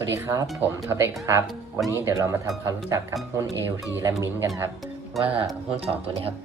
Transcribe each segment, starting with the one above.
สวัสดีครับ ผมท็อปเด็กครับ วันนี้เดี๋ยวเรามาทำความรู้จักกับหุ้น AOT และมินกันครับ ว่าหุ้น 2 ตัวนี้ครับ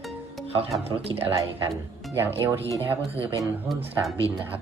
เขาทำธุรกิจอะไรกัน อย่าง AOT นะครับก็คือเป็นหุ้นสนามบินนะครับ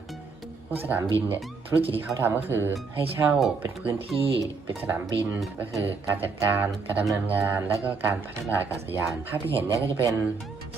หุ้นสนามบินเนี่ยธุรกิจที่เขาทำก็คือให้เช่าเป็นพื้นที่เป็นสนามบิน ก็คือการจัดการการดำเนินงาน และก็การพัฒนาอากาศยาน ภาพที่เห็นเนี่ยก็จะเป็น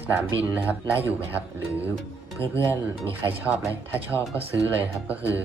สนามบินนะครับน่าอยู่ไหมครับ หรือเพื่อนๆมีใครชอบไหมถ้าชอบก็ซื้อเลยครับก็คือ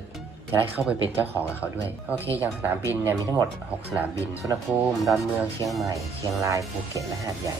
จะได้เข้าไปเป็นเจ้าของกับเขาด้วย โอเค อย่างสนามบินเนี่ยมีทั้งหมด 6 สนามบิน สุวรรณภูมิ ดอนเมือง เชียงใหม่ เชียงราย ภูเก็ต และหาดใหญ่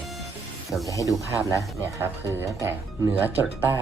เดี๋ยวผมจะให้ดูภาพนะ เนี่ยครับคือตั้งแต่เหนือจดใต้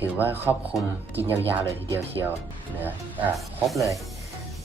ถือว่าครอบคลุมกินยาวๆเลยทีเดียวเชียว เหนือ อ่าครบเลย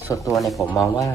ส่วนตัวเนี่ยผมมองว่า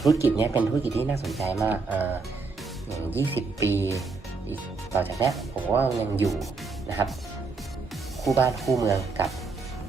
ธุรกิจเนี้ยเป็นธุรกิจที่น่าสนใจมากเอ่ออย่าง 20 ปีอีกต่อจากนี้ผมว่ายังอยู่นะครับ คู่บ้านคู่เมืองกับ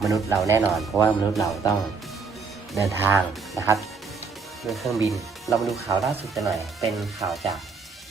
มนุษย์เราแน่นอน เพราะว่ามนุษย์เราต้องเดินทางนะครับด้วยเครื่องบิน เรามาดูข่าวล่าสุดกันหน่อย เป็นข่าวจาก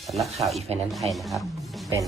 สำนักข่าวอี i ฟแนนซ์ไทยนะครับ เป็น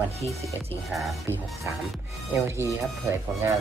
วันที่ 11 สิงหาปี 63 LT ครับเผยผลงาน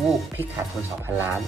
วูบพิกขาดทุน 2,000 ล้าน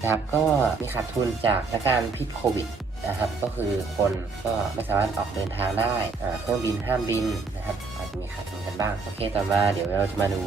นะครับ ก็มีขาดทุนจากสถานการณ์พิษโควิดนะครับ ก็คือคนก็ไม่สามารถออกเดินทางได้ เครื่องบินห้ามบินนะครับ อาจจะมีขาดทุนกันบ้าง โอเค ต่อมาเดี๋ยวเราจะมาดู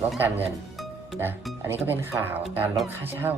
งบการเงิน นะ อันนี้ก็เป็นข่าวการลดค่าเช่า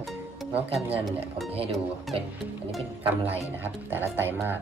งบการเงินเนี่ยผมจะให้ดูเป็นอันนี้เป็นกำไรนะครับ แต่ละไตรมาส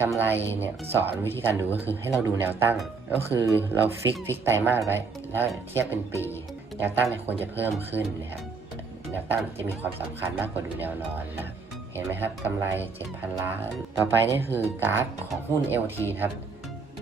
กำไรเนี่ยสอนวิธีการดูก็คือให้เราดูแนวตั้ง ก็คือเราฟิกฟิกไตรมาสไว้แล้วเทียบเป็นปี แนวตั้งควรจะเพิ่มขึ้นนะครับแนวตั้งจะมีความสำคัญมากกว่าดูแนวนอนนะเห็นไหมครับกำไร 7,000 ล้าน ต่อไปนี่คือกราฟของหุ้น LT ครับ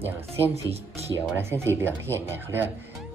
อย่างเส้นสีเขียวและเส้นสีเหลืองที่เห็นเนี่ยเขาเรียก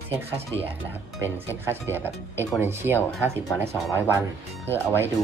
เส้นค่าเฉลี่ยนะครับ เป็นเส้นค่าเฉลี่ยแบบ exponential 50 วันและ 200 วัน เพื่อเอาไว้ดู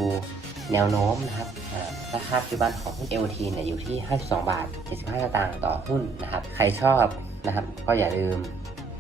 แนวโน้มนะครับราคาปัจจุบันของหุ้น LT เนี่ยอยู่ที่ 52 บาท 75 สตางค์ต่อหุ้นนะครับ ใครชอบนะครับ ก็อย่าลืม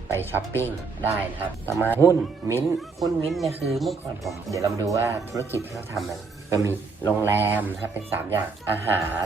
ไปช้อปปิ้งได้นะครับ ต่อมาหุ้นมิ้นหุ้นมิ้นเนี่ยคือเมื่อก่อนผมเดี๋ยวเรามาดูว่าธุรกิจที่เขาทำนี่ยก็มีโรงแรมนะครับเป็น 3 อย่างอาหาร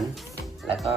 แล้วก็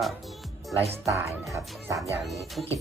ไลฟ์สไตล์นะครับสามอย่างนี้ธุรกิจ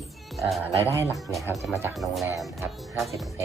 รายได้หลักเนี่ยครับจะมาจากโรงแรมนะครับ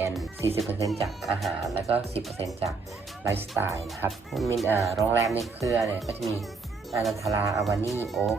50% 40%จากอาหาร แล้วก็ 10%จากไลฟ์สไตล์นะครับหุ้นมินโรงแรมในเครือเนี่ยก็จะมีอนันทราอาวานี่โอ๊ก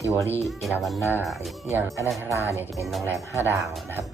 ทิวอรี่เอราวันนาอย่างอนันทราเนี่ยจะเป็นโรงแรม 5 ดาวนะครับ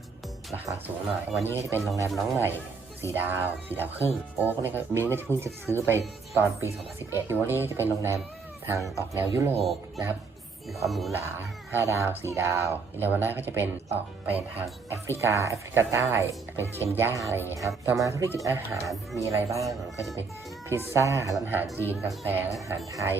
ราคาสูงหน่อย วันนี้ก็จะเป็นโรงแรมน้องใหม่4ดาว4ดาวครึ่ง โอ๊กเนี่ยก็มินก็เพิ่งจะซื้อไปตอนปี 2011ทิวอรี่จะเป็นโรงแรมทางออกแนวยุโรปนะครับ มีความหรูหรา5 ดาว 4 ดาวอิเลวาน่าก็จะเป็นออกไปทางแอฟริกาแอฟริกาใต้เป็นเคนยาอะไรอย่างเงี้ยครับ ต่อมาธุรกิจอาหารมีอะไรบ้าง ก็จะเป็นพิซซ่าร้านอาหารจีนกาแฟร้านอาหารไทย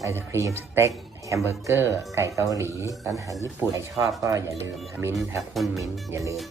ไอศครีมสเต็กแฮมเบอร์เกอร์ไก่เกาหลีร้านอาหารญี่ปุ่นใครชอบก็อย่าลืมนะมิ้นท์ครับหุ้นมิ้นท์อย่าลืม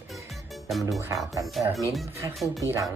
เรามาดูข่าวกันมิ้นท์คาดครึ่งปีหลัง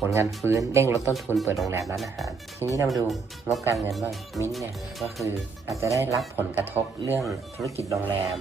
ผลงานฟื้นเร่งลดต้นทุนเปิดโรงแรมร้านอาหาร ทีนี้เราดูงบการเงินบ้างมิ้นเนี่ยก็คืออาจจะได้รับผลกระทบเรื่องธุรกิจโรงแรม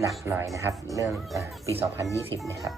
หนักหน่อยนะครับ เรื่องอปี 2020 นะครับ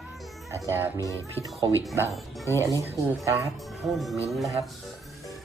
อาจจะมีพิษโควิดบ้างนี่อันนี้คือกราฟหุ้นมิ้นนะครับ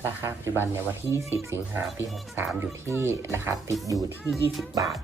ราคาปัจจุบันเนี่ยวันที่ 20 สิงหาปี 63 อยู่ที่ราคาปิดอยู่ที่ 20 บาท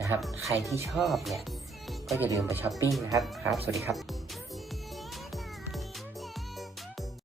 นะครับ ใครที่ชอบเนี่ยก็อย่าลืมไปช้อปปิ้งนะครับครับ สวัสดีครับ